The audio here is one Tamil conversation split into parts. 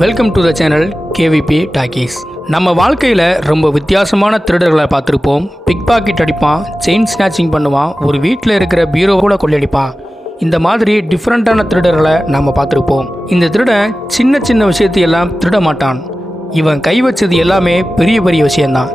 Welcome to the channel KVP talkies நம்ம வாழ்க்கையில் ரொம்ப வித்தியாசமான திருடர்களை பார்த்துருப்போம். பிக் பாக்கெட் அடிப்பான் செயின் ஸ்நாச்சிங் பண்ணுவான் ஒரு வீட்டில் இருக்கிற பீரோ கூட கொள்ளையடிப்பான். இந்த மாதிரி டிஃப்ரெண்ட்டான திருடர்களை நம்ம பார்த்துருப்போம். இந்த திருடன் சின்ன சின்ன விஷயத்தையெல்லாம் திருட மாட்டான். இவன் கை வச்சது எல்லாமே பெரிய பெரிய விஷயம்தான்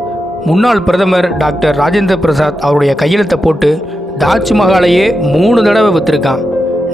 முன்னாள் பிரதமர் டாக்டர் ராஜேந்திர பிரசாத் அவருடைய கையெழுத்தை போட்டு தாஜ்மஹாலையே மூணு தடவை விற்றுருக்கான்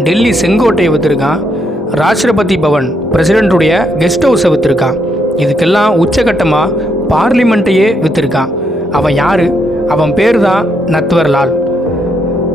டெல்லி செங்கோட்டையை விற்றுருக்கான் ராஷ்டிரபதி பவன் பிரசிடென்ட்டுடைய கெஸ்ட் ஹவுஸை விற்றுருக்கான் இதுக்கெல்லாம் உச்சகட்டமாக பார்லிமெண்ட்டையே விற்றுருக்கான் அவன் யார்? அவன் பேர் தான் நத்வர்லால்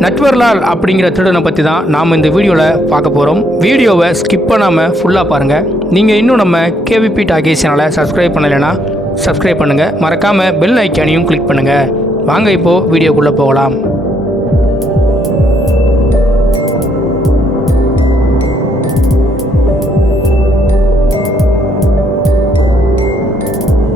நட்வர்லால் அப்படிங்கிற திருடனை பற்றி தான் நாம் இந்த வீடியோவில் பார்க்க போகிறோம் வீடியோவை ஸ்கிப் பண்ணாமல் ஃபுல்லாக பாருங்கள் நீங்கள் இன்னும் நம்ம கேவிபி டாகேஸ் சேனலை சப்ஸ்கிரைப் பண்ணலைன்னா சப்ஸ்கிரைப் பண்ணுங்கள் மறக்காமல் பெல் ஐக்கானையும் கிளிக் பண்ணுங்கள் வாங்க இப்போது வீடியோக்குள்ளே போகலாம்.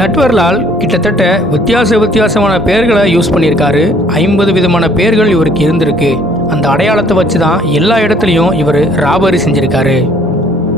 நட்வர்லால் கிட்டத்தட்ட வித்தியாச வித்தியாசமான பெயர்களை யூஸ் பண்ணியிருக்காரு. ஐம்பது விதமான பெயர்கள் இவருக்கு இருந்திருக்கு. அந்த அடையாளத்தை வச்சு தான் எல்லா இடத்துலையும் இவர் ராபரி செஞ்சுருக்காரு.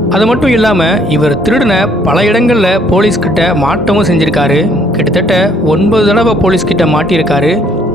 அது மட்டும் இல்லாமல் இவர் திருடின பல இடங்களில் போலீஸ்கிட்ட மாட்டவும் செஞ்சுருக்காரு. கிட்டத்தட்ட ஒன்பது தடவை போலீஸ்கிட்ட மாட்டியிருக்காரு.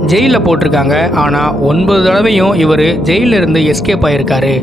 ஜெயிலில் போட்டிருக்காங்க. ஆனால் ஒன்பது தடவையும் இவர் ஜெயிலில் இருந்து எஸ்கேப் ஆகியிருக்காரு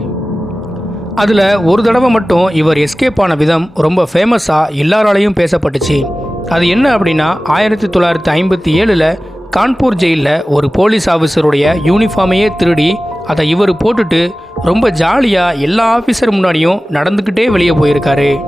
அதில் ஒரு தடவை மட்டும் இவர் எஸ்கேப் ஆன விதம் ரொம்ப ஃபேமஸாக எல்லாராலையும் பேசப்பட்டுச்சு. அது என்ன அப்படின்னா ஆயிரத்தி தொள்ளாயிரத்தி ஐம்பத்தி ஏழில் கான்பூர் ஜெயிலில் ஒரு போலீஸ் ஆஃபீஸருடைய யூனிஃபார்மையே திருடி அதை இவர் போட்டுட்டு ரொம்ப ஜாலியாக எல்லா ஆஃபீஸர் முன்னாடியும் நடந்துக்கிட்டே வெளியே போயிருக்காரு.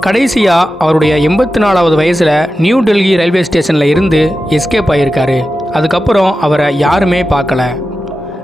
கடைசியாக அவருடைய எண்பத்தி நாலாவது வயசில் நியூ டெல்லி ரயில்வே ஸ்டேஷனில் இருந்து எஸ்கேப் ஆகியிருக்காரு அதுக்கப்புறம் அவரை யாருமே பார்க்கல.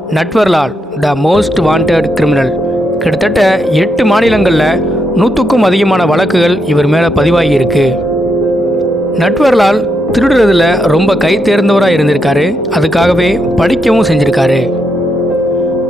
Natwarlal the most wanted criminal. கிட்டத்தட்ட எட்டு மாநிலங்களில் நூற்றுக்கும் அதிகமான வழக்குகள் இவர் மேலே பதிவாகியிருக்கு நட்வர்லால் திருடுறதுல ரொம்ப கை தேர்ந்தவராக இருந்திருக்காரு. அதுக்காகவே படிக்கவும் செஞ்சிருக்காரு.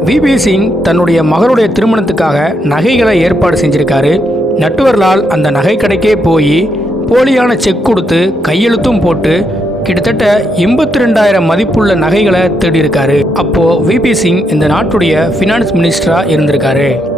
விபி சிங் தன்னுடைய மகளுடைய திருமணத்துக்காக நகைகளை ஏற்பாடு செஞ்சிருக்காரு. நட்டுவர்லால் அந்த நகை கடைக்கே போய் போலியான செக் கொடுத்து கையெழுத்தும் போட்டு கிட்டத்தட்ட எண்பத்தி ரெண்டாயிரம் மதிப்புள்ள நகைகளை தேடியிருக்காரு. அப்போது விபி சிங் இந்த நாட்டுடைய ஃபினான்ஸ் மினிஸ்டராக இருந்திருக்காரு.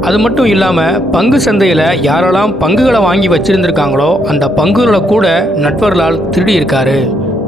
அது மட்டும் இல்லாமல் பங்கு சந்தையில் யாரெல்லாம் பங்குகளை வாங்கி வச்சிருந்திருக்காங்களோ அந்த பங்குகளை கூட நட்வர்லால் திருடி இருக்காரு.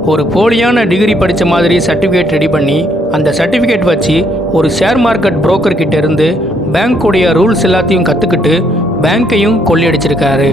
ஒரு போலியான டிகிரி படித்த மாதிரி சர்டிஃபிகேட் ரெடி பண்ணி அந்த சர்டிஃபிகேட் வச்சு ஒரு ஷேர் மார்க்கெட் புரோக்கர் கிட்ட இருந்து பேங்க்குடைய ரூல்ஸ் எல்லாத்தையும் கற்றுக்கிட்டு பேங்க்கையும் கொள்ளையடிச்சிருக்காரு.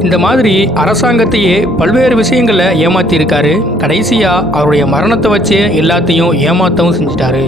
இந்த மாதிரி அரசாங்கத்தையே பல்வேறு விஷயங்களை ஏமாத்தியிருக்காரு. கடைசியாக அவருடைய மரணத்தை வச்சே எல்லாத்தையும் ஏமாற்றவும் செஞ்சிட்டாரு.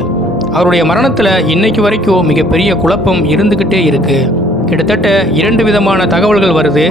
அவருடைய மரணத்தில் இன்னைக்கு வரைக்கும் மிகப்பெரிய குழப்பம் இருந்துக்கிட்டே இருக்கு. கிட்டத்தட்ட இரண்டு விதமான தகவல்கள் வருது.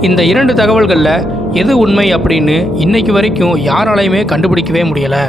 இந்த இரண்டு தகவல்களில் எது உண்மை அப்படின்னு இன்னைக்கு வரைக்கும் யாராலையுமே கண்டுபிடிக்கவே முடியலை.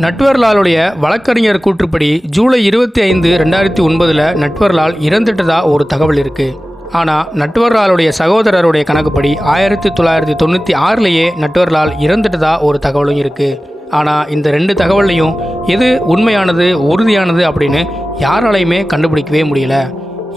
நட்வர்லாலுடைய வழக்கறிஞர் கூற்றுப்படி ஜூலை இருபத்தி ஐந்து ரெண்டாயிரத்தி ஒன்பதில் நட்வர்லால் இறந்துட்டதா ஒரு தகவல் இருக்குது ஆனால் நட்வர்லாலுடைய சகோதரருடைய கணக்குப்படி ஆயிரத்தி தொள்ளாயிரத்தி தொண்ணூற்றி ஆறுலேயே நட்வர்லால் இறந்துட்டதா ஒரு தகவலும் இருக்குது ஆனால் இந்த ரெண்டு தகவல்லையும் எது உண்மையானது உறுதியானது அப்படின்னு யாராலையுமே கண்டுபிடிக்கவே முடியல.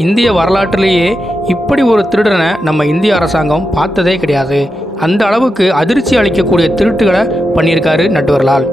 இந்திய வரலாற்றிலேயே இப்படி ஒரு திருடனை நம்ம இந்திய அரசாங்கம் பார்த்ததே கிடையாது. அந்த அளவுக்கு அதிர்ச்சி அளிக்கக்கூடிய திருட்டுகளை பண்ணியிருக்காரு நட்டுவர்லால்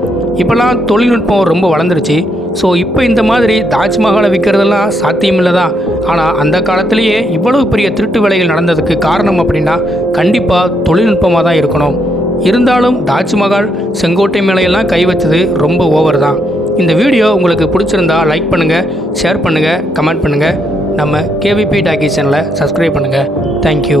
இப்போல்லாம் தொழில்நுட்பம் ரொம்ப வளர்ந்துருச்சு. ஸோ இப்போ இந்த மாதிரி தாஜ்மஹாலை விற்கிறதெல்லாம் சாத்தியமில்லை தான் ஆனால் அந்த காலத்திலேயே இவ்வளவு பெரிய திருட்டு வேலைகள் நடந்ததுக்கு காரணம் அப்படின்னா கண்டிப்பாக தொழில்நுட்பமாக தான் இருக்கணும். இருந்தாலும் தாஜ்மஹால் செங்கோட்டை மேலையெல்லாம் கை வச்சது ரொம்ப ஓவர் தான். இந்த வீடியோ உங்களுக்கு பிடிச்சிருந்தா லைக் பண்ணுங்கள் ஷேர் பண்ணுங்கள் கமெண்ட் பண்ணுங்கள் நம்ம கேவிபி டாக்கி சேனலை சப்ஸ்கிரைப் பண்ணுங்கள் தேங்க்யூ